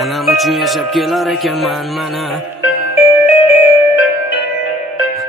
onam uchun yashab kelar ekanman mana.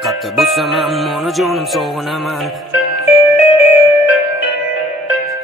Qayerda bo'lsam ham onajonim sog'inaman.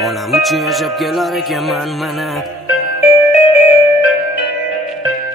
Onam uchun yashab kelar ekanman mana.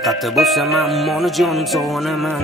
Qayerda bo'lsam ham onajonim sog'inaman.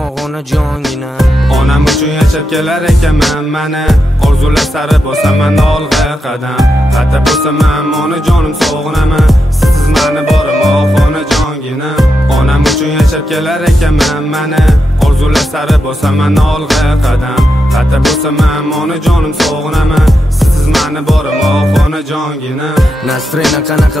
Onajongina onam uchun yashab kelar ekanman mana. Orzular sari bosaman olg'a qadam. Qayerda bo'lsaman ham onajonim sog'inaman sizsiz mani borim oh onajongina onam uchun yashab kelar ekanman mana orzular sari bosaman olg'a qadam. Qayerda bo'lsaman ham onajonim sog'inaman sizsiz mani borim oh onajongina Nastrena qanaqa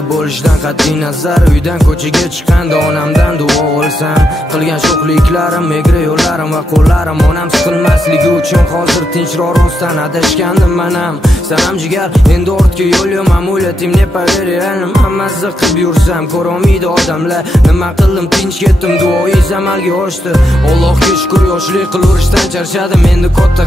bo'lishidan qat'iy nazar uydan ko'chaga chiqqanda onamdan duo olsam qilgan sho'xliklarim egri yo'llarim va qo'llarim onam siqilmasligi uchun hozir tinchroq rostdan adashgandim manam sanam jigar endi ortga yo'l yo'man o'ylatim ne поверили hammasi qilib yursam ko'rolmaydi odamlar nima qildim tinch ketdim duoingiz amalga oshdi allohga shukur yoshlik qilaverishdan charchadim endi katta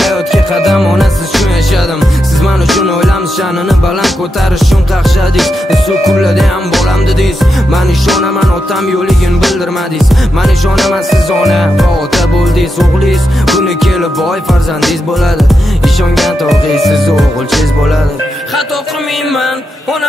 hayotga qadam onasiz uchun yashadim siz men uchun oilamiz sha'nini baland ko'tarish uchun qaqshadingiz suv kunlarda ham bolam dedingiz man ishonaman otam yo'ligini bildirmadingiz man ishonaman siz ona va ota bo'ldingiz o'g'lingiz kuni kelib boy farzandingiz bo'ladi ishongan tog'ingiz siz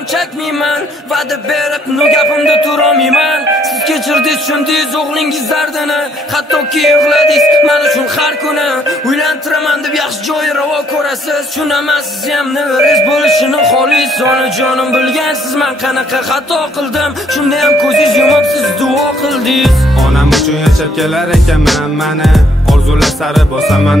ham chakmayman. Va'da berib nu gapimda turolmayman siz kechirdingiz tushundingiz o'g'lingiz dardini. Hattoki yig'ladingiz man uchun har kuni. Uylantiraman deb yaxshi joyi ravo ko'rasiz. Tushunaman siz ham nevarangiz bo'lishini xohlaysiz. Onajonim bilgansiz man qanaqa xato qildim. Shunda ham ko'zingiz yumib siz duo qildingiz. Onam uchun yashab kelar ekanman mana orzular sari bosaman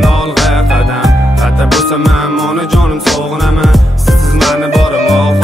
olg'a qadam. Qayerda bo'lsam ham onajonim sog'inaman sizsiz mani borim oxir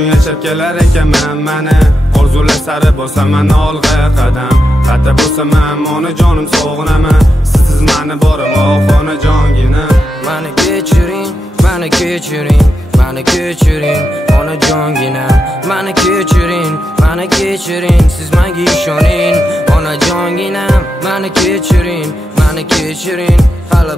uchun yashab kelar ekanman mana. Orzular sari bosaman olg'a qadam. Qayerda bo'lsam ham onajonim sog'inaman sizsiz mani borim oh onajongina mani kechiring mani kechiring mani kechiring onajongina mani kechiring mani kechiring siz menga ishoning. Onajongina mani kechiring mani kechiring. Hali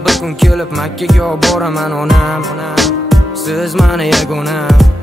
bir kun kelib makkaga olib boraman onam. Siz mani yagonam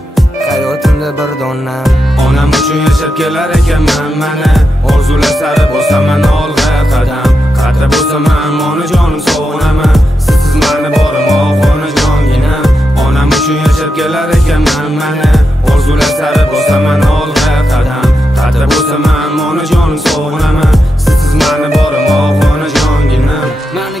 hayotimda bir donnam onam uchun yashab kelar ekanman mana. Orzular sari bosaman olg'a qadam. Qayerda bo'lsam ham onajonim sog'inaman sizsiz mani borim onajongina onam uchun yashab kelar ekanman mana. Orzular sari bosaman olg'a qadam. Qayerda bo'lsam ham onajonim sog'inaman sizsiz mani borim onajongina mani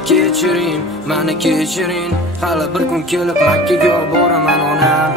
kechiring mani kechiring hali bir kun kelib makkaga boraman onam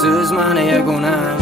siz mani yagonam